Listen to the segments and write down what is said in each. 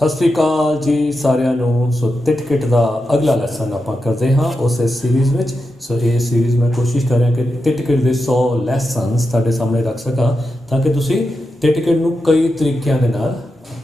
ਸਤਿ ਸ੍ਰੀ ਅਕਾਲ ਜੀ ਸਾਰਿਆਂ ਨੂੰ। ਸੋ ਟਿਟਕਿਟ ਦਾ ਅਗਲਾ ਲੈਸਨ ਆਪਾਂ ਕਰਦੇ ਹਾਂ ਉਸੇ ਸੀਰੀਜ਼ ਵਿੱਚ। ਸੋ ਇਹ ਸੀਰੀਜ਼ ਮੈਂ ਕੋਸ਼ਿਸ਼ ਕਰ ਰਿਹਾ ਕਿ ਟਿਟਕਿਟ ਦੇ 100 ਲੈਸਨਸ ਤੁਹਾਡੇ ਸਾਹਮਣੇ ਰੱਖ ਸਕਾਂ ਤਾਂ ਕਿ ਤੁਸੀਂ ਟਿਟਕਿਟ ਨੂੰ ਕਈ ਤਰੀਕਿਆਂ ਦੇ ਨਾਲ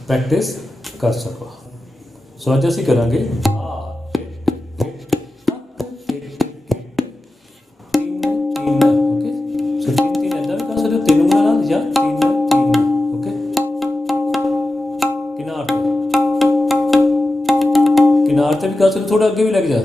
ਪ੍ਰੈਕਟਿਸ ਕਰ ਸਕੋ। ਸੋ ਅੱਜ ਅਸੀਂ ਕਰਾਂਗੇ तीन आठ भी गा सकते, थोड़ा आगे भी लग जा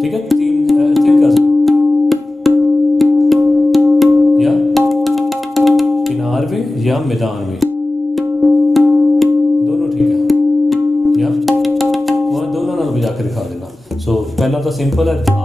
ठीक है? तीन तीन गा सकते। या? किनार भी या मैदान भी दोनों ठीक है। या? वहाँ दोनों ना बजा के दिखा देना। सो पहला तो सिंपल है, था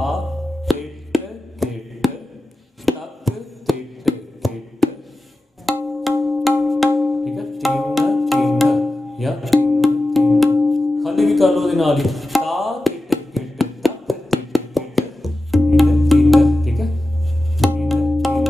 ਤਿੰਨ ਵੀ ਕਰ ਲਓ ਉਹਦੇ ਨਾਲ ਹੀ। ਤਾ ਟਿਟ ਕਿਟ ਤਕ ਟਿਟ ਕਿਟ ਤਿੰਨ ਤਿੰਨ ਠੀਕ ਹੈ? ਤਿੰਨ ਤਿੰਨ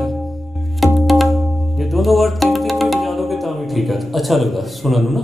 ਜੇ ਦੋਨੋਂ ਵਰਡ ਤਿੰਨ ਤਿੰਨ ਵੀ ਵਜਾ ਲੋਗੇ ਤਾਂ ਵੀ ਠੀਕ ਹੈ। ਅੱਛਾ ਲੱਗਦਾ ਸੁਣਨ ਨੂੰ ਨਾ।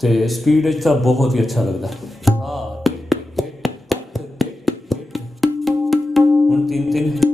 ਤੇ ਸਪੀਡ ਵਿੱਚ ਤਾਂ ਬਹੁਤ ਹੀ ਅੱਛਾ ਲੱਗਦਾ। ਆ ਹੁਣ ਤਿੰਨ ਤਿੰਨ।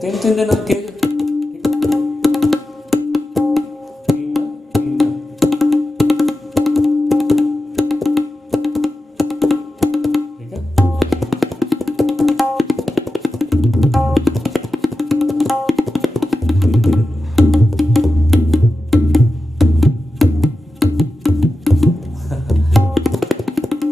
点々でなって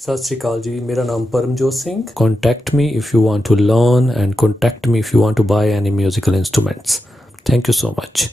ਸਤਿ ਸ਼੍ਰੀ ਅਕਾਲ ਜੀ ਮੇਰਾ ਨਾਮ Paramjot Singh contact me if you want to learn and contact me if you want to buy any musical instruments thank you so much